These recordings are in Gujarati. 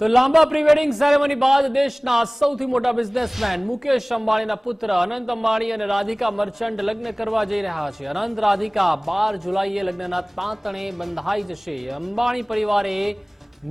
તો લાંબા પ્રીવેડિંગ સેરેમની બાદ દેશના સૌથી મોટા બિઝનેસમેન મુકેશ અંબાણીના પુત્ર અનંત અંબાણી અને રાધિકા મર્ચન્ટ લગ્ન કરવા જઈ રહ્યા છે. અનંત, રાધિકા, બાર જુલાઈએ લગ્નના તાંતણે બંધાઈ જશે. અંબાણી પરિવારે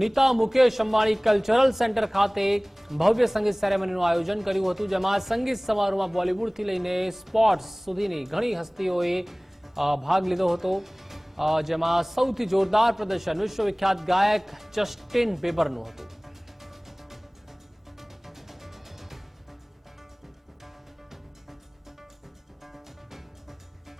નીતા મુકેશ અંબાણી કલ્ચરલ સેન્ટર ખાતે ભવ્ય સંગીત સેરેમનીનું આયોજન કર્યું હતું, જેમાં સંગીત સમારોહમાં બોલિવૂડથી લઈને સ્પોર્ટ્સ સુધીની ઘણી હસ્તીઓએ ભાગ લીધો હતો. જેમાં સૌથી જોરદાર પ્રદર્શન વિશ્વવિખ્યાત ગાયક જસ્ટિન બેબરનું હતું.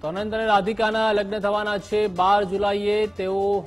તો અને રાધિકાના લગ્ન થવાના છે બાર જુલાઈએ. તેઓ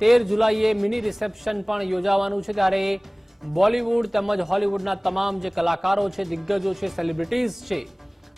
તેર જુલાઈએ મિની રિસેપ્શન પણ યોજાવાનું છે. ત્યારે બોલિવૂડ તેમજ હોલિવૂડના તમામ જે કલાકારો છે, દિગ્ગજો છે સેલિબ્રિટીઝ છે,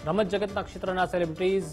રમત જગતના ક્ષેત્રના સેલિબ્રિટીઝ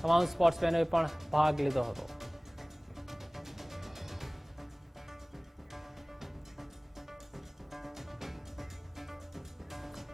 તમામ સ્પોર્ટ્સમેનોએ પણ ભાગ લીધો હતો.